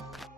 you